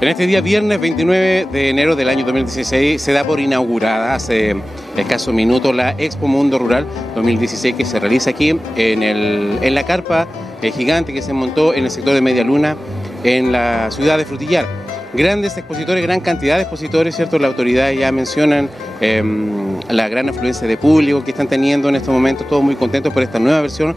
En este día viernes 29 de enero del año 2016 se da por inaugurada hace escasos minutos la Expo Mundo Rural 2016 que se realiza aquí en, el, en la carpa eh, gigante que se montó en el sector de Media Luna en la ciudad de Frutillar. Grandes expositores, gran cantidad de expositores, ¿cierto? Las autoridades ya mencionan em, la gran afluencia de público que están teniendo en estos momentos, todos muy contentos por esta nueva versión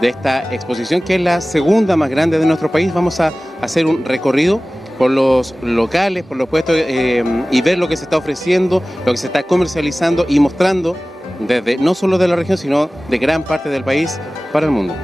de esta exposición que es la segunda más grande de nuestro país. Vamos a hacer un recorrido por los locales, por los puestos eh, y ver lo que se está ofreciendo, lo que se está comercializando y mostrando desde no solo de la región, sino de gran parte del país para el mundo.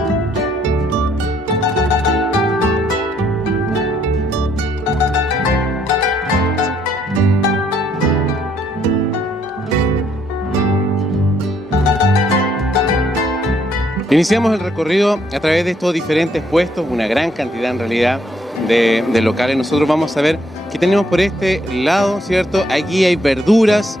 Iniciamos el recorrido a través de estos diferentes puestos, una gran cantidad en realidad de, locales. Nosotros vamos a ver qué tenemos por este lado, ¿cierto? Aquí hay verduras,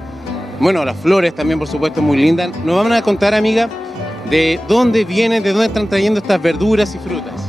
bueno, las flores también, por supuesto, muy lindas. Nos van a contar, amiga, de dónde vienen, de dónde están trayendo estas verduras y frutas.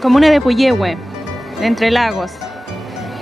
Comuna de Puyehue, de Entre Lagos.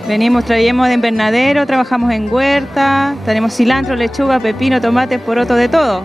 Venimos, traemos de invernadero, trabajamos en huerta, tenemos cilantro, lechuga, pepino, tomate, poroto, de todo.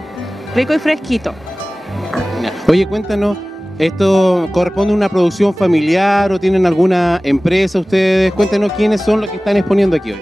Rico y fresquito. Oye, cuéntanos, ¿esto corresponde a una producción familiar o tienen alguna empresa ustedes? Cuéntanos quiénes son los que están exponiendo aquí hoy.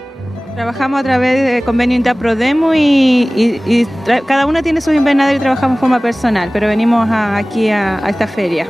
Trabajamos a través de convenio Intaprodemo y, y, cada una tiene su invernadero y trabajamos de forma personal, pero venimos aquí a, esta feria.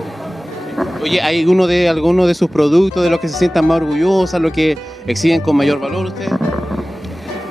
Oye, ¿hay alguno de, alguno de sus productos de los que se sientan más orgullosas, los que exhiben con mayor valor ustedes?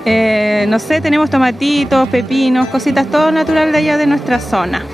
Eh, no sé, tenemos tomatitos, pepinos, cositas, todo natural de allá de nuestra zona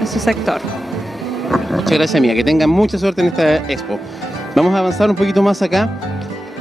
en su sector. Muchas gracias, mía. Que tengan mucha suerte en esta expo. Vamos a avanzar un poquito más acá.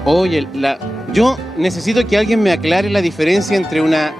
Oye, la, yo necesito que alguien me aclare la diferencia entre una,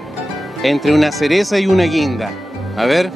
entre una cereza y una guinda. A ver,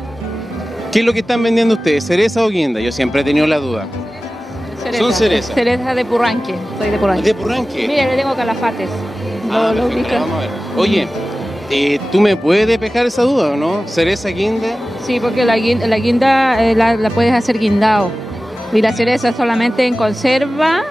¿qué es lo que están vendiendo ustedes? ¿Cereza o guinda? Yo siempre he tenido la duda. Son cerezas. Cereza de Purranque, soy de Purranque. ¿De Purranque? Mira, le tengo calafates. Ah, lo, vamos a ver. Oye, eh, ¿tú me puedes despejar esa duda o no? ¿Cereza guinda? Sí, porque la guinda, la, guinda eh, la, puedes hacer guindado. Y la cereza solamente en conserva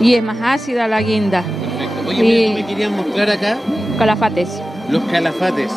y es más ácida la guinda. Perfecto. Oye, ¿me querían mostrar acá? Calafates. Los calafates.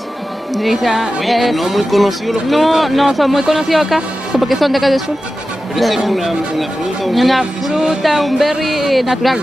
Oye, eh, no muy conocidos los calafates. No, no, son muy conocidos acá, porque son de acá del sur. Pero es una, una fruta, un Una fruta, un berry natural,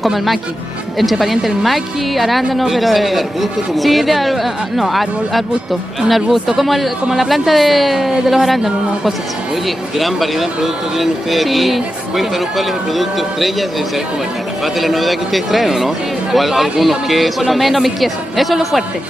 como el maqui entre parientes el maqui, arándano, pero... pero arbusto como sí, de ah, no, árbol, arbusto, un arbusto, como, el, como la planta de, de los arándanos, una cosa así. Oye, gran variedad de productos tienen ustedes aquí. Cuéntanos cuál es el producto estrella, de saber como el calafate, la novedad que ustedes traen, ¿o no? o algunos quesos. Por lo menos mis quesos, eso es lo fuerte,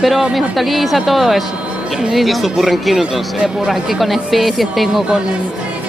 pero mis hortalizas, todo eso. Ya, queso purranquino entonces. De purranquí con especies, tengo con,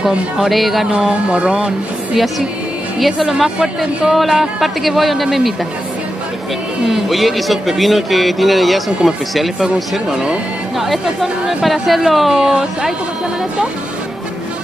con orégano, morrón y así. Y eso es lo más fuerte en todas las partes que voy donde me invitan. Perfecto. Mm. Oye, ¿esos pepinos que tienen allá son como especiales para conserva, no? No, estos son para hacer los... ¿Ay, cómo se llaman estos?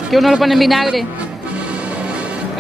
Que uno lo pone en vinagre.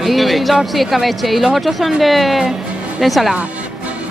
y los, sí, escabeche. Y los otros son de, ensalada.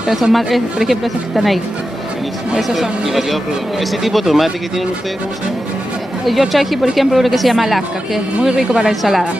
Pero son más, por ejemplo, esos que están ahí. Buenísimo. Esos son, ¿Ese tipo de tomate que tienen ustedes, cómo se llama? Yo traje, por ejemplo, uno que se llama Alaska, que es muy rico para la ensalada.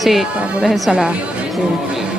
Sí, para poder ensalada. Sí.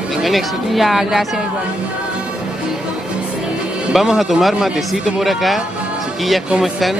Tengan éxito. Ya, gracias igual. Vamos a tomar matecito por acá. Chiquillas, ¿cómo están?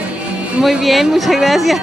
Muy bien, muchas gracias.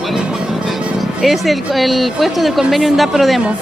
¿cuál es el puesto de Es el, el puesto del convenio Demo.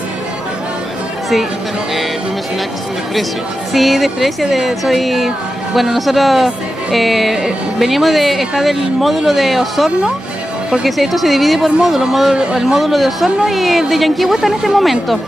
Sí. Eh, tú mencionabas que son de precio. Sí, de precio, de, soy... Bueno, nosotros eh, venimos de... Está del módulo de Osorno porque esto se divide por módulos, el módulo de Osorno y el de Yanquihue está en este momento.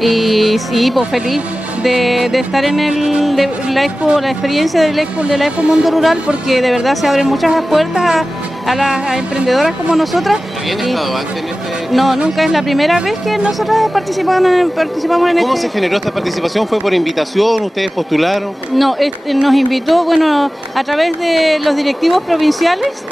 Y sí, pues feliz, de, estar en el, la, expo, la experiencia del expo, de la Expo Mundo Rural, porque de verdad se abren muchas puertas a, las emprendedoras como nosotras. estado antes en este...? No, nunca es la primera vez que nosotras participamos en, participamos en ¿Cómo este se generó esta participación? ¿Fue por invitación? ¿Ustedes postularon? No, este, nos invitó, bueno, a través de los directivos provinciales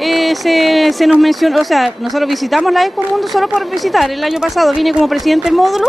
eh, se, nos mencionó, o sea, nosotros visitamos la Expo Mundo solo por visitar. El año pasado vine como presidente del módulo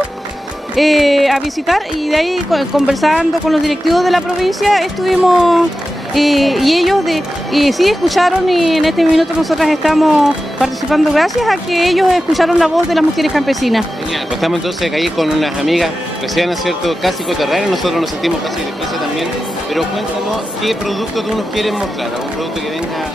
eh, a visitar y de ahí conversando con los directivos de la provincia estuvimos eh, y ellos de, y sí escucharon y en este minuto nosotras estamos participando gracias a que ellos escucharon la voz de las mujeres campesinas. Genial, pues estamos entonces ahí con unas amigas recién ¿cierto? Casi coterráneas, nosotros nos sentimos casi de también, pero cuéntanos qué producto tú nos quieres mostrar, algún producto que venga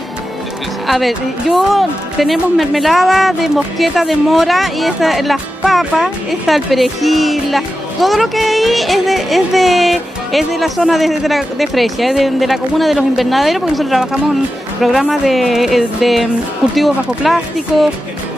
a ver, yo tenemos mermelada de mosqueta de mora y las papas, está el perejil, todo lo que hay es de, es de, es de la zona de, de, de Fresia, es de, la comuna de los invernaderos, porque nosotros trabajamos en programas de, de cultivos bajo plástico,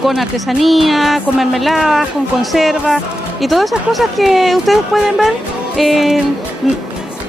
con artesanía, con mermeladas, con conservas y todas esas cosas que ustedes pueden ver. Eh,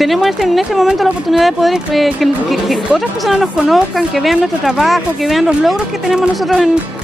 tenemos este, en este momento la oportunidad de poder eh, que, otras personas nos conozcan, que vean nuestro trabajo, que vean los logros que tenemos nosotros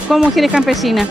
como mujeres campesinas.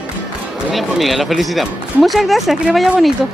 Bien, pues amiga, la felicitamos. Muchas gracias, que les vaya bonito.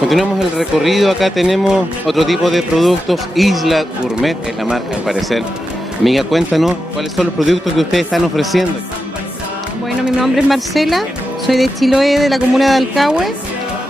Continuamos el recorrido, acá tenemos otro tipo de productos, Isla Gourmet es la marca al parecer. Amiga, cuéntanos cuáles son los productos que ustedes están ofreciendo. Bueno, mi nombre es Marcela, soy de Chiloé, de la comuna de Alcahue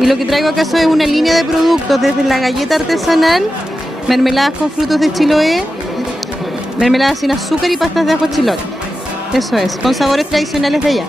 y lo que traigo acaso es una línea de productos desde la galleta artesanal, mermeladas con frutos de Chiloé, mermeladas sin azúcar y pastas de ajo chilote. Eso es, con sabores tradicionales de allá.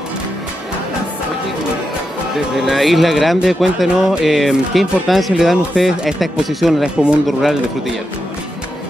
Desde la Isla Grande, cuéntanos eh, qué importancia le dan ustedes a esta exposición, a la Expo Mundo Rural de Frutillar.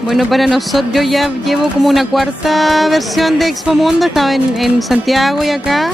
Bueno, para nosotros yo ya llevo como una cuarta versión de Expo Mundo, estaba en, en Santiago y acá,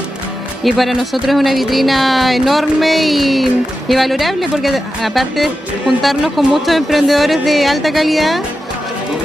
y para nosotros es una vitrina enorme y, valorable porque aparte de juntarnos con muchos emprendedores de alta calidad,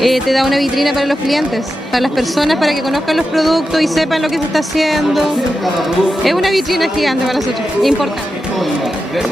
eh, te da una vitrina para los clientes, para las personas, para que conozcan los productos y sepan lo que se está haciendo. Es una vitrina gigante para nosotros, importante.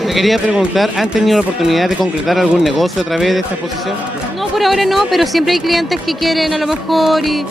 Te quería preguntar, ¿han tenido la oportunidad de concretar algún negocio a través de esta exposición? No, por ahora no, pero siempre hay clientes que quieren a lo mejor y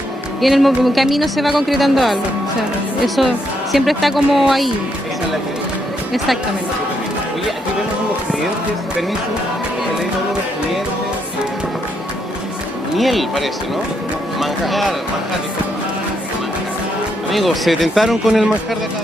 y en el camino se va concretando algo. O sea, eso siempre está como ahí. Exactamente. Oye, aquí vemos unos clientes, permiso, clientes. Miel parece, ¿no? Manjar, manjar. Amigos, ¿se tentaron con el manjar de acá?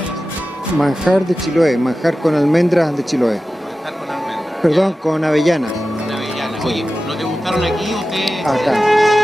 Manjar de Chiloé, manjar con almendras de Chiloé. Manjar con almendras. Perdón, con avellanas. Con avellanas. Oye, ¿no te gustaron aquí o te...?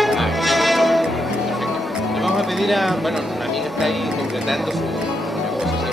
Pedir a, bueno, una amiga está ahí concretando su negocio,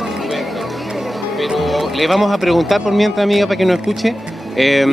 pero le vamos a preguntar por mientras, amiga, para que nos escuche. Eh,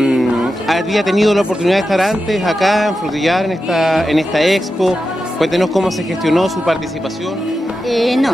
¿Había tenido la oportunidad de estar antes acá en Frutillar, en esta, en esta expo? Cuéntenos cómo se gestionó su participación. Eh, no,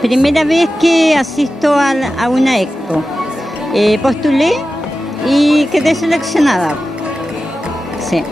primera vez que asisto a, a una expo. Eh, postulé y quedé seleccionada. Sí.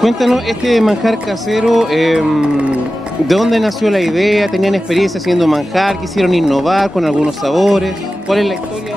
Cuéntanos, este manjar casero, em, ¿de dónde nació la idea? ¿Tenían experiencia haciendo manjar? ¿Quisieron innovar con algunos sabores? ¿Cuál es la historia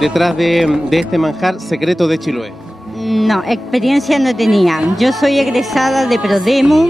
detrás de, este manjar secreto de Chiloé? No, experiencia no tenía. Yo soy egresada de Prodemo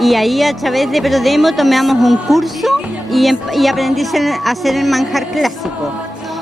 y ahí a través de Prodemo tomamos un curso y, em, y aprendí a hacer el manjar clásico.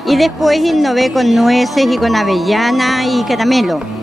Y después innové con nueces y con avellana y caramelo.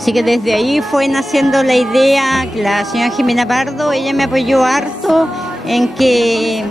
Así que desde ahí fue naciendo la idea, la señora Jimena Pardo, ella me apoyó harto en que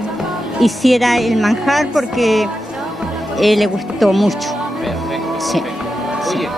hiciera el manjar porque eh, le gustó mucho. Perfecto. Sí. Oye,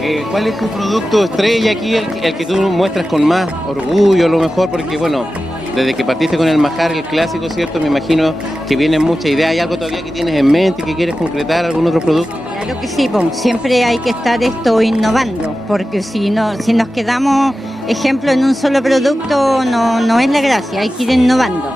eh, ¿cuál es tu producto estrella aquí, el, el, que tú muestras con más orgullo a lo mejor? Porque bueno, desde que partiste con el Majar, el clásico, ¿cierto? Me imagino que vienen muchas ideas. ¿Hay algo todavía que tienes en mente y que quieres concretar, algún otro producto? Claro que sí, siempre hay que estar esto innovando, porque si, no, si nos quedamos, ejemplo, en un solo producto, no, no es la gracia, hay que ir innovando.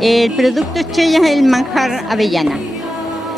El producto estrella es el manjar avellana,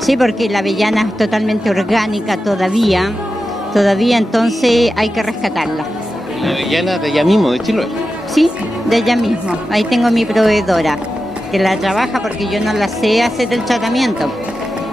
sí, porque la avellana es totalmente orgánica todavía, todavía entonces hay que rescatarla. ¿La avellana de allá mismo, de Chile? Sí, de ella mismo. Ahí tengo mi proveedora, que la trabaja porque yo no la sé hacer el tratamiento.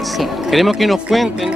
Sí. Queremos que nos cuenten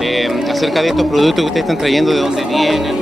eh, acerca de estos productos que ustedes están trayendo, de dónde vienen.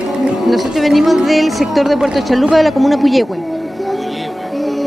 Nosotros venimos del sector de Puerto Chalupa de la comuna Puyehue.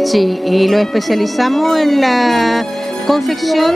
Sí, y lo especializamos en la confección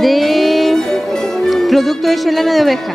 de productos hechos en lana de oveja.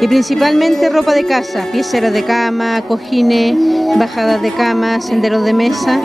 Y principalmente ropa de casa, pieceras de cama, cojines, bajadas de cama, senderos de mesa.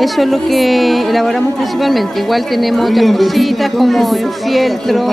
Eso es lo que elaboramos principalmente. Igual tenemos otras cositas como el fieltro,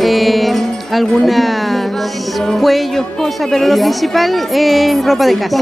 eh, cuellos, cosas, pero lo principal es ropa de casa.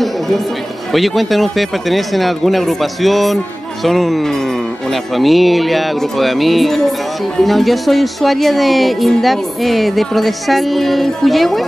Oye, cuéntanos, ¿ustedes pertenecen a alguna agrupación? ¿Son un- una familia, grupo de amigas? Sí, no, yo soy usuaria de INDAP, eh, de Prodesal Puyehue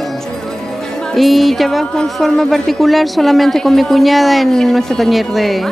y trabajo en forma particular solamente con mi cuñada en nuestro taller de,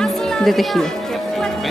de tejido.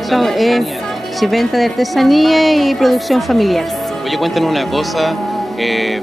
So, es sí, venta de artesanía y producción familiar. Oye, cuéntanos una cosa, eh,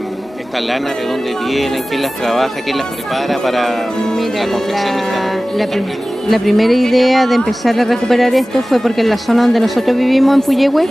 estas lanas, ¿de dónde vienen? ¿Quién las trabaja? ¿Quién las prepara para Mira, la confección de esta- la, la prim- la primera idea de empezar a recuperar esto fue porque en la zona donde nosotros vivimos, en Puyehue,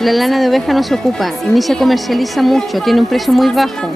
la lana de oveja no se ocupa y ni se comercializa mucho, tiene un precio muy bajo.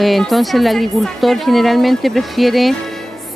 Eh, entonces el agricultor generalmente prefiere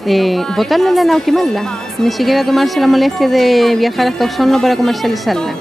eh, botar la lana o quemarla, ni siquiera tomarse la molestia de viajar hasta Osorno para comercializarla.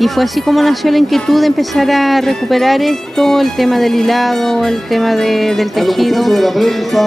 Y fue así como nació la inquietud de empezar a recuperar esto, el tema del hilado, el tema de- del tejido.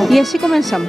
Y así comenzamos.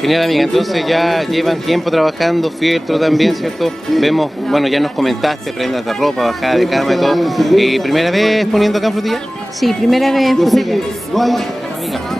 Genial, amiga. Entonces ya llevan tiempo trabajando, fieltro también, ¿cierto? Vemos, bueno, ya nos comentaste, prendas de ropa, bajada de cama y todo. ¿Y primera vez poniendo acá en Frutilla? Sí, primera vez en Frutilla.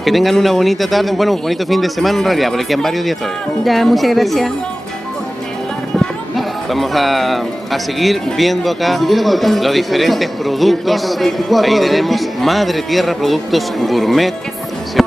Que tengan una bonita tarde, bueno, un bonito fin de semana en realidad, porque quedan varios días todavía. Ya, muchas gracias. Vamos a, a seguir viendo acá los diferentes productos. Ahí tenemos Madre Tierra Productos Gourmet. ¿sí?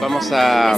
Vamos a,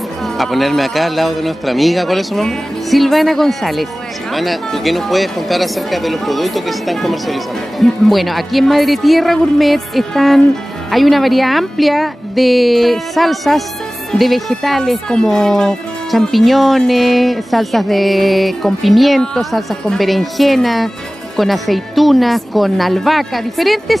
a ponerme acá al lado de nuestra amiga. ¿Cuál es su nombre? Silvana González. Silvana, ¿tú qué nos puedes contar acerca de los productos que se están comercializando? Bueno, aquí en Madre Tierra Gourmet están, hay una variedad amplia de salsas de vegetales como champiñones, salsas de, con pimiento, salsas con berenjena, con aceitunas, con albahaca, diferentes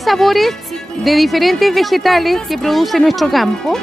sabores de diferentes vegetales que produce nuestro campo,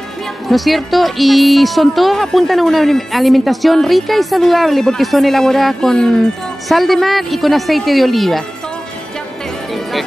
¿no es cierto? Y son todos apuntan a una alimentación rica y saludable porque son elaboradas con sal de mar y con aceite de oliva.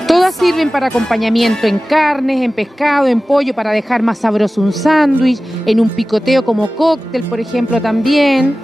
Todas sirven para acompañamiento en carnes, en pescado, en pollo, para dejar más sabroso un sándwich, en un picoteo como cóctel, por ejemplo, también.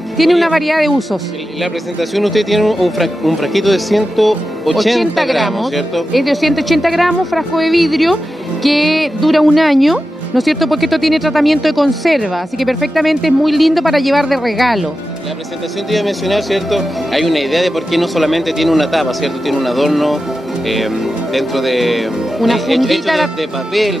Tiene Oye, una variedad de usos. La presentación usted tiene un, un fra- un frasquito de 180 80 gramos, ¿cierto? es de 180 gramos, frasco de vidrio, que dura un año, ¿no es cierto? Porque esto tiene tratamiento de conserva, así que perfectamente es muy lindo para llevar de regalo. La presentación te iba a mencionar, ¿cierto? Hay una idea de por qué no solamente tiene una tapa, ¿cierto? Tiene un adorno eh, dentro de... Una hecho- hecho fundita, de, de papel,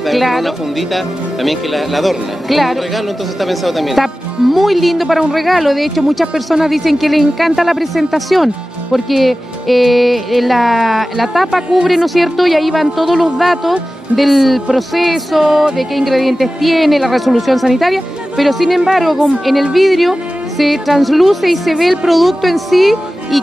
claro. una fundita también que la, la adorna. Como Claro. Un regalo, entonces está pensado también. Está muy lindo para un regalo. De hecho, muchas personas dicen que les encanta la presentación porque eh, la, la tapa cubre, ¿no es cierto? Y ahí van todos los datos del proceso, de qué ingredientes tiene, la resolución sanitaria. Pero sin embargo, con- en el vidrio se transluce y se ve el producto en sí y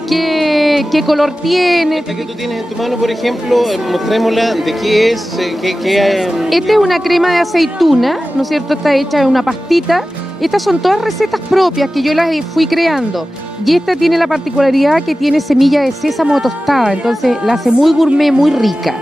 qué, qué color tiene. Esta que tú tienes en tu mano, por ejemplo, eh, mostrémosla de qué es, eh, qué... qué, Esta es una crema de aceituna, ¿no es cierto? Está hecha de una pastita. Estas son todas recetas propias que yo las fui creando. Y esta tiene la particularidad que tiene semilla de sésamo tostada, entonces la hace muy gourmet, muy rica.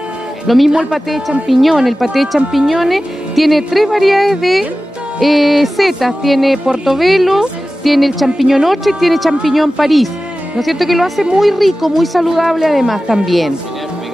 Lo mismo el paté de champiñones. El paté de champiñones tiene tres variedades de eh, setas. Tiene portobelo, tiene el champiñón ocho y tiene champiñón París. ¿No es cierto? Que lo hace muy rico, muy saludable además también.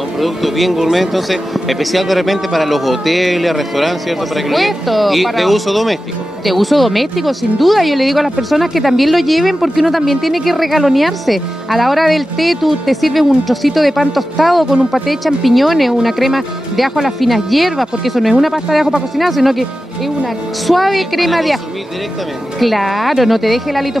Un producto bien gourmet, entonces especial de repente para los hoteles, restaurantes, ¿cierto? Por para que lo supuesto, y para- de uso doméstico. de uso doméstico, sin duda. Yo le digo a las personas que también lo lleven porque uno también tiene que regalonearse. A la hora del té tú te sirves un trocito de pan tostado con un paté de champiñones, una crema de ajo a las finas hierbas, porque eso no es una pasta de ajo para cocinar, sino que es una suave crema de ajo. directamente. Claro, no te deje el alito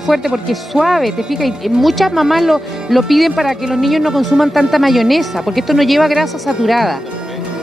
fuerte porque es suave, te fijas. Y muchas mamás lo, lo piden para que los niños no consuman tanta mayonesa, porque esto no lleva grasa saturada.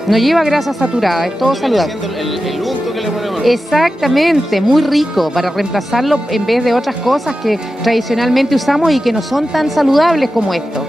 No lleva grasa saturada, es todo saludable. El, el unto que le ponemos. Exactamente, muy rico para reemplazarlo en vez de otras cosas que tradicionalmente usamos y que no son tan saludables como esto.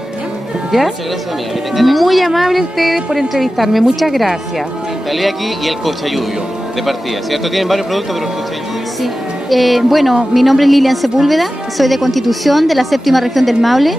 ¿Ya? Muchas gracias, amiga. Que tengan Muy amables ustedes por entrevistarme. Muchas gracias. Talía aquí y el cochayuyo de partida, ¿cierto? Tienen varios productos, pero el cochayuyo. Sí. Eh, bueno, mi nombre es Lilian Sepúlveda, soy de Constitución, de la séptima región del Maule.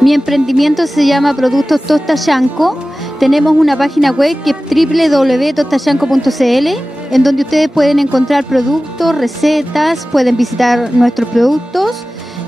Mi emprendimiento se llama Productos Tosta Yanco. Tenemos una página web que es www.tostayanco.cl en donde ustedes pueden encontrar productos, recetas, pueden visitar nuestros productos.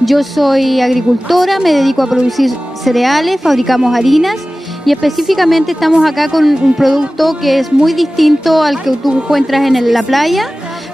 Yo soy agricultora, me dedico a producir cereales, fabricamos harinas y específicamente estamos acá con un producto que es muy distinto al que tú encuentras en la playa,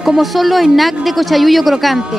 como son los snacks de cochayuyo crocante.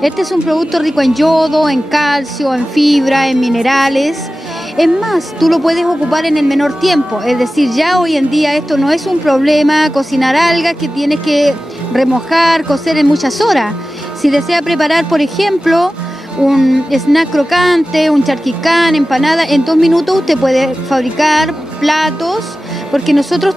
Este es un producto rico en yodo, en calcio, en fibra, en minerales. Es más, tú lo puedes ocupar en el menor tiempo, es decir, ya hoy en día esto no es un problema cocinar algas que tienes que remojar, cocer en muchas horas. Si desea preparar, por ejemplo, un snack crocante, un charquicán, empanada, en dos minutos usted puede fabricar platos, porque nosotros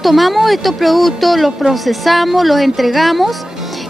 tomamos estos productos, los procesamos, los entregamos,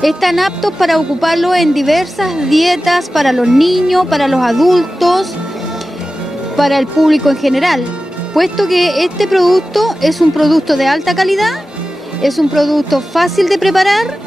están aptos para ocuparlos en diversas dietas para los niños, para los adultos, para el público en general, puesto que este producto es un producto de alta calidad, es un producto fácil de preparar,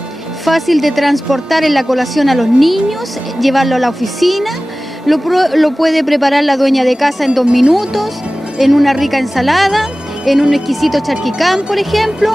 fácil de transportar en la colación a los niños, llevarlo a la oficina, lo, lo puede preparar la dueña de casa en dos minutos, en una rica ensalada, en un exquisito charquicán, por ejemplo,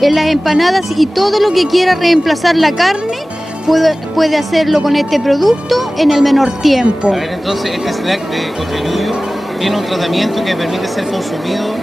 en las empanadas y todo lo que quiera reemplazar la carne puede, puede hacerlo con este producto en el menor tiempo. A ver, entonces, este snack de cochayuyo tiene un tratamiento que permite ser consumido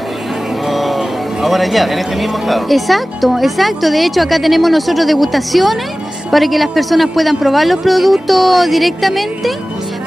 ah, ahora ya, en este mismo estado. Exacto, exacto. De hecho, acá tenemos nosotros degustaciones para que las personas puedan probar los productos directamente,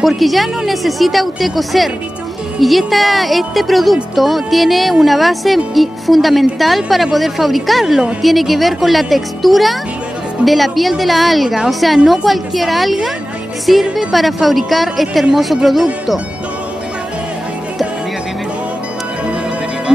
porque ya no necesita usted cocer. Y esta, este producto tiene una base fundamental para poder fabricarlo. Tiene que ver con la textura de la piel de la alga. O sea, no cualquier alga sirve para fabricar este hermoso producto.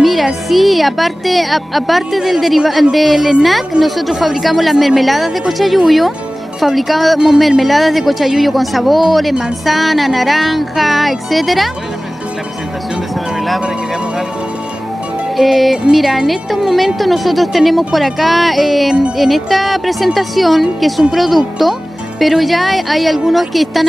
Mira, sí, aparte, a- aparte del, deriva- del snack, nosotros fabricamos las mermeladas de cochayuyo. Fabricamos mermeladas de cochayuyo con sabores, manzana, naranja, etcétera. ¿Cuál es la presentación de esa mermelada para que veamos algo? Eh, mira, en estos momentos nosotros tenemos por acá, eh, en esta presentación, que es un producto, pero ya hay, algunos que están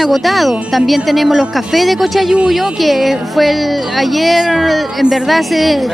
agotados. También tenemos los cafés de Cochayuyo, que fue el, ayer, en verdad se,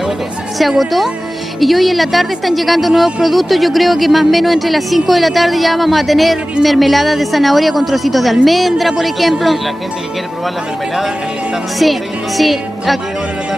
se agotó. Y hoy en la tarde están llegando nuevos productos. Yo creo que más o menos entre las 5 de la tarde ya vamos a tener mermelada de zanahoria con trocitos de almendra, por ejemplo. La gente que quiere probar la mermelada. Sí, sí.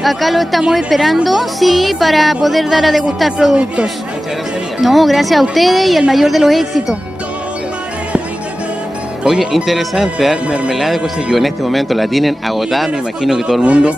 Acá lo estamos esperando, sí, para poder dar a degustar productos. Muchas gracias. No, gracias a ustedes y el mayor de los éxitos. Oye, interesante, ¿eh? mermelada de cochayuyo. En este momento la tienen agotada, me imagino que todo el mundo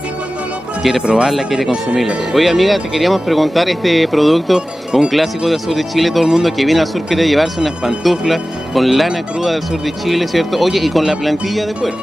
quiere probarla, quiere consumirla. Oye, amiga, te queríamos preguntar este producto, un clásico del sur de Chile. Todo el mundo que viene al sur quiere llevarse unas pantuflas con lana cruda del sur de Chile, ¿cierto? Oye, y con la plantilla de cuero.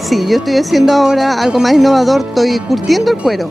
Sí, yo estoy haciendo ahora algo más innovador, estoy curtiendo el cuero.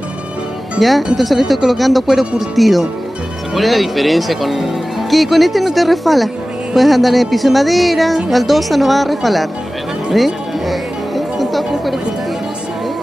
¿Ya? Entonces le estoy colocando cuero curtido. ¿Cuál es la diferencia con...? Que con este no te resfala. Puedes andar en el piso de madera, baldosa, no va a resfalar. ¿Ves? Son todos con cuero curtido.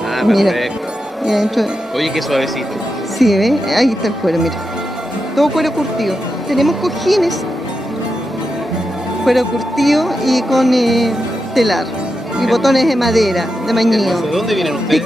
Ah, Mira. perfecto. Oye, qué suavecito. Sí, ¿ves? Ahí está el cuero, mira. Todo cuero curtido. Tenemos cojines, cuero curtido y con eh, telar. Y botones de madera, de mañío. ¿De dónde vienen De ustedes?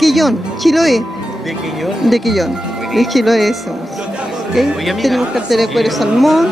Chiloé. De Quillón. De Quillón. De Chiloé somos. ¿ok? Oye, amiga, Tenemos cartera de cuero salmón.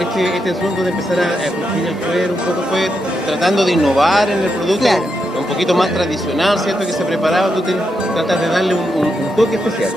Este, este asunto de empezar a, curtir el cuero un poco fue tratando de innovar en el producto, Claro. un poquito más tradicional, ¿cierto? Que se preparaba, tú te- tratas de darle un, un- un toque especial.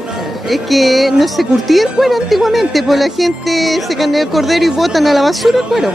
Es que no se curtía el cuero antiguamente, pues la gente se carne el cordero y botan a la basura el cuero.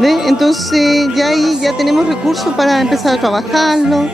¿Ves? Entonces ya ahí ya tenemos recursos para empezar a trabajarlo.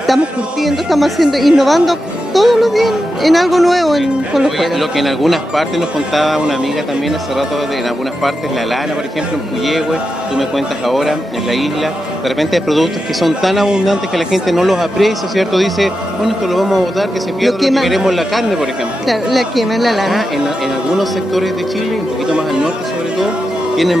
Estamos curtiendo, estamos haciendo, innovando todos los días en algo nuevo en- con los lo que en algunas partes nos contaba una amiga también hace rato, de- en algunas partes, la lana, por ejemplo, en Puyehue, tú me cuentas ahora, en la isla, de repente hay productos que son tan abundantes que la gente no los aprecia, ¿cierto? Dice, bueno, esto lo vamos a botar, que se pierda lo, que queman. queremos la carne, por ejemplo. Claro, la queman la lana. Acá, en, en algunos sectores de Chile, un poquito más al norte sobre todo, tienen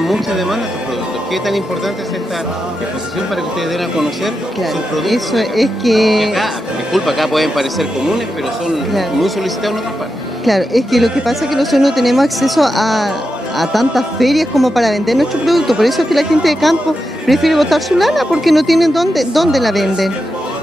mucha demanda estos. Qué tan importante es esta exposición para que ustedes den a conocer Claro, sus productos? eso es que- acá, disculpa, acá pueden parecer comunes, pero son Claro. muy solicitados en otras partes. Claro, es que lo que pasa es que nosotros no tenemos acceso a, a tantas ferias como para vender nuestro producto. Por eso es que la gente de campo prefiere botar su lana porque no tienen dónde, dónde la venden.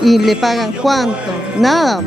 Y le pagan cuánto, nada.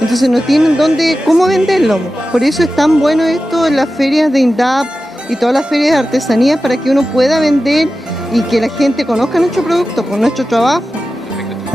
Entonces no tienen dónde, cómo venderlo. Por eso es tan bueno esto en las ferias de INDAP y todas las ferias de artesanía para que uno pueda vender y que la gente conozca nuestro producto, por nuestro trabajo.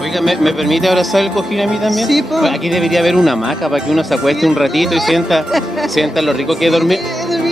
Oiga, ¿me, me permite abrazar el cojín a mí también? Sí. Pues aquí debería haber una hamaca para que uno se acueste un ratito y sienta, sienta lo rico que es dormir,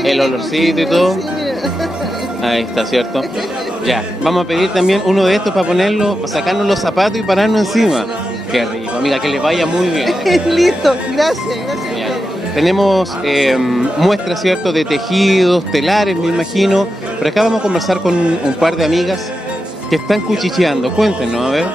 el olorcito y todo. Ahí está, ¿cierto? Ya, vamos a pedir también uno de estos para ponerlo, para sacarnos los zapatos y pararnos encima. Qué rico, amiga, que les vaya muy bien. Listo, gracias, gracias. Tenemos eh, muestras, ¿cierto?, de tejidos, telares, me imagino. Pero acá vamos a conversar con un par de amigas que están cuchicheando. Cuéntenos, a ver.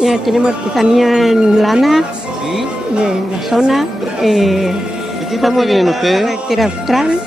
Ya tenemos artesanía en lana, ¿Sí? de la zona. Eh, ¿De qué parte vienen ustedes? carretera austral,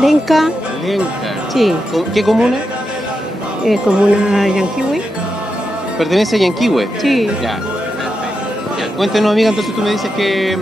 Lenca, Lenca. sí, ¿Con- ¿Qué comuna? eh, comuna Yanquiwe. Pertenece a Yanquihue. Sí, Ya. Ya, cuéntenos, amiga, entonces tú me dices que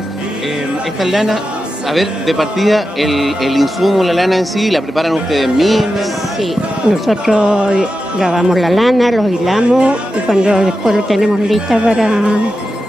eh, esta lana, a ver, de partida, el, el insumo, la lana en sí, la preparan ustedes mismas. sí. Nosotros eh, lavamos la lana, los hilamos y cuando después lo tenemos lista para,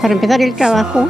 para empezar el trabajo,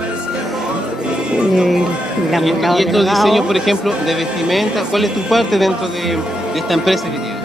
eh, la Y, y estos diseños, por ejemplo, de vestimenta, ¿cuál es tu parte dentro de, de esta empresa que tienes?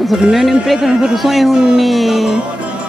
Nosotros no es una empresa, nosotros somos es un, eh,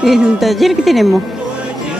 es un taller que tenemos.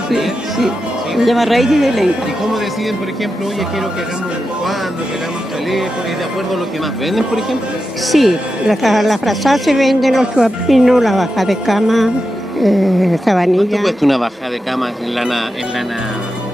Sí, sí. Se llama Raíces de Lenca. ¿Y cómo deciden, por ejemplo, oye, quiero que hagamos cuando, que hagamos teléfono, es de acuerdo a lo que más venden, por ejemplo? Sí, la, ca- la frazada se venden, los chuapinos, la baja de cama, eh, ¿Cuánto sabanilla. cuesta una baja de cama en lana? En lana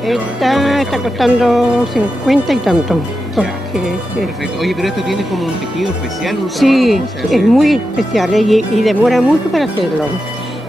Esta está costando 50 y tanto. porque, Perfecto. Oye, pero esto tiene como un tejido especial, un sí, trabajo, ¿cómo se es muy especial eh, y, y demora mucho para hacerlo.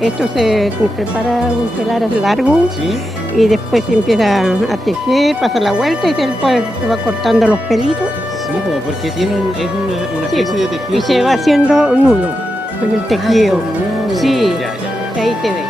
Esto se, se prepara un telar largo ¿Sí? Y después se empieza a tejer, pasa la vuelta y después se va cortando los pelitos Sí, porque tiene un- es una, una Sí, especie de tejido. y se va haciendo nudo con el tejido. Ah, Sí, Ya, ya. ahí se ve.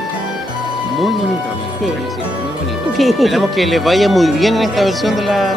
Muy bonito, amigo. Sí. Muy bonito. Sí. Esperamos que les vaya muy bien en esta versión de la,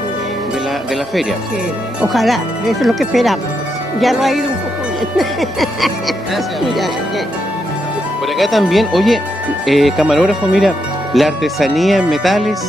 de la, de la feria. Ojalá, eso es lo que esperamos. Ya lo ha ido un poco bien. Gracias. Ya. Por acá también, oye, eh, camarógrafo, mira, la artesanía en metales,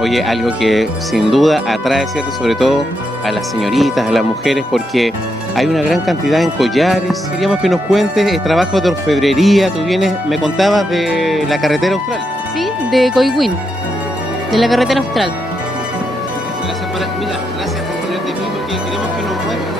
oye, algo que sin duda atrae, ¿cierto? Sobre todo a las señoritas, a las mujeres, porque hay una gran cantidad en collares. Queríamos que nos cuentes el trabajo de orfebrería, tú vienes, me contabas de la carretera austral. Sí, de Coihuín, de la carretera austral. Gracias, para, mira, gracias por ponerte aquí, porque queremos que nos muestres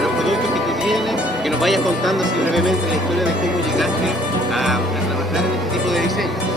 los productos que tú tienes, que nos vayas contando así brevemente la historia de cómo llegaste a, a trabajar en este tipo de diseño.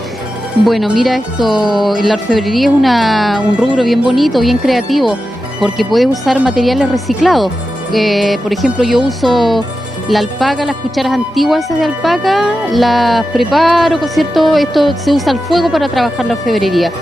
Bueno, mira esto, la orfebrería es una- un rubro bien bonito, bien creativo, porque puedes usar materiales reciclados. Eh, por ejemplo, yo uso la alpaca, las cucharas antiguas esas de alpaca, las preparo, ¿cierto? Esto se usa al fuego para trabajar la orfebrería.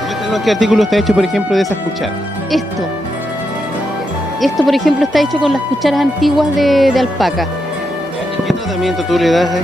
Qué artículo está hecho, por ejemplo, de esas cucharas. Esto. Esto, por ejemplo, está hecho con las cucharas antiguas de, de alpaca. ¿Y qué tratamiento tú le das ahí?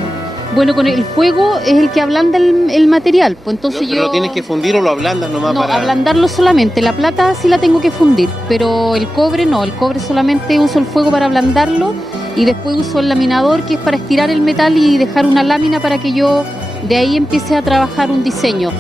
Bueno, con el fuego es el que ablanda el, el material. Pues entonces Pero yo... lo tienes que fundir o lo ablandas nomás No, para. ablandarlo solamente. La plata sí la tengo que fundir, pero el cobre no. El cobre solamente uso el fuego para ablandarlo y después uso el laminador que es para estirar el metal y dejar una lámina para que yo de ahí empiece a trabajar un diseño.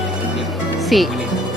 Sí.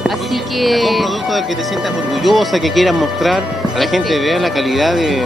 Así que Un producto del que te sientas orgullosa, que quieras mostrar, a la gente vea la calidad de.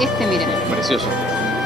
este, mira. Precioso.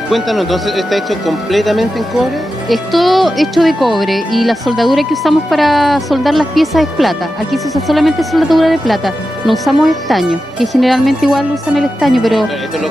Cuéntanos, entonces, ¿está hecho completamente en cobre? Es todo hecho de cobre y la soldadura que usamos para soldar las piezas es plata. Aquí se usa solamente soldadura de plata. No usamos estaño, que generalmente igual usan el estaño, pero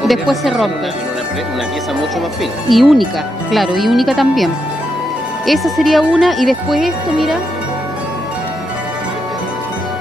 después se rompe. Una, una pieza mucho más fina. Y única, claro, y única también. Esa sería una y después esto, mira.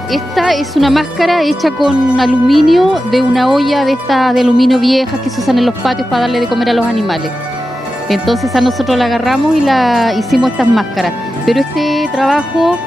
Esta es una máscara hecha con aluminio de una olla de estas de aluminio viejas que se usan en los patios para darle de comer a los animales. Entonces a nosotros la agarramos y la hicimos estas máscaras. Pero este trabajo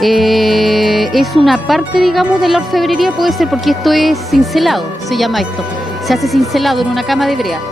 eh, es una parte, digamos, de la orfebrería, puede ser, porque esto es cincelado, se llama esto. Se hace cincelado en una cama de brea. Eh,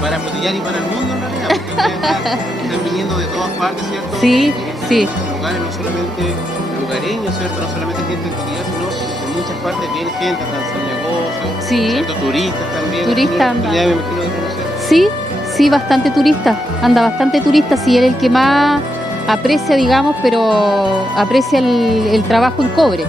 para Frutillar y para el mundo en realidad, porque están, viniendo de todas partes, ¿cierto? Sí, sí. Lugares, no solamente lugareños, ¿cierto? No solamente gente de Frutillar, sino muchas partes viene gente a hacer negocios, Sí. ¿cierto? Turistas también. Turistas ¿Tienen andan. oportunidad, me imagino, de conocer. Sí, sí, bastante turista. Anda bastante turista, sí, él es el que más aprecia, digamos, pero aprecia el, el trabajo en cobre.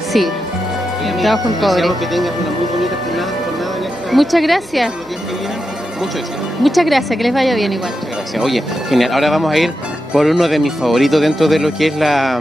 Sí, Oye, amiga, trabajo en cobre. que tengas una muy bonita jornada, jornada en esta, Muchas gracias. en los días que vienen. Mucho éxito. Muchas gracias, que les vaya bien igual. Muchas gracias. Oye, genial. Ahora vamos a ir por uno de mis favoritos dentro de lo que es la,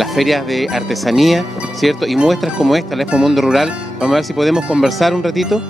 las ferias de artesanía, ¿cierto? Y muestras como esta, la Expo Mundo Rural. Vamos a ver si podemos conversar un ratito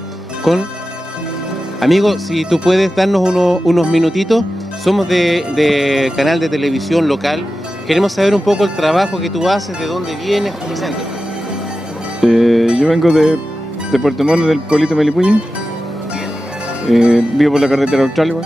con... Amigo, si tú puedes darnos uno- unos minutitos. Somos de, de canal de televisión local. Queremos saber un poco el trabajo que tú haces, de dónde vienes, preséntate. Eh, yo vengo de, de Puerto Montt, del pueblito Melipuña. Eh, vivo por la carretera austral igual.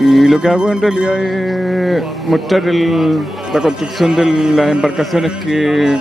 Y lo que hago en realidad es mostrar el- la construcción de las embarcaciones que,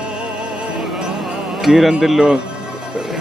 que eran de los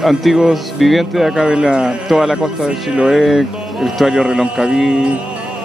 antiguos vivientes de acá de la, toda la costa de Chiloé, el estuario Reloncaví,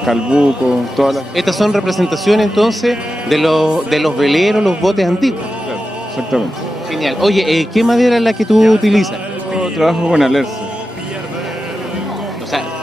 Calbuco, todas las... Estas son representaciones entonces de los, de los veleros, los botes antiguos. Exactamente. Genial. Oye, eh, ¿qué madera es la que tú utilizas? Yo trabajo con alerce.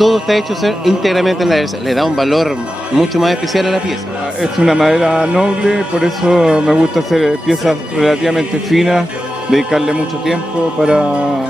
Todo está hecho ser íntegramente en la alerce. Le da un valor mucho más especial a la pieza. Es una madera noble, por eso me gusta hacer piezas relativamente finas, dedicarle mucho tiempo para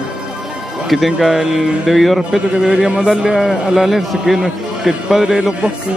que tenga el debido respeto que deberíamos darle a, a la alerce, que es que el padre de los bosques.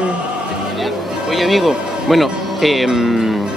Oye, amigo, bueno, eh,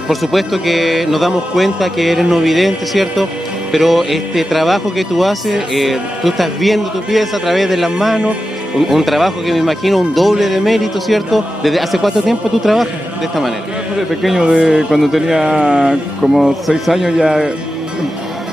por supuesto que nos damos cuenta que eres no vidente, ¿cierto? Pero este trabajo que tú haces, eh, tú estás viendo tu pieza a través de las manos, un, un trabajo que me imagino un doble de mérito, ¿cierto? ¿Desde hace cuánto tiempo tú trabajas de esta manera? De pequeño, de cuando tenía como seis años, ya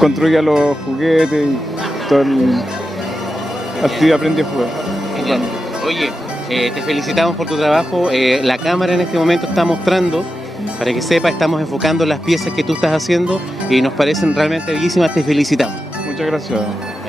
construía los juguetes y todo el- Así aprendí a jugar. Genial. Oye, eh, te felicitamos por tu trabajo. Eh, la cámara en este momento está mostrando, para que sepa, estamos enfocando las piezas que tú estás haciendo y nos parecen realmente bellísimas. Te felicitamos. Muchas gracias.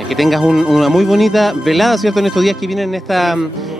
Que tengas un- una muy bonita velada, ¿cierto? En estos días que vienen en esta,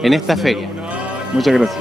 en esta feria. Muchas gracias.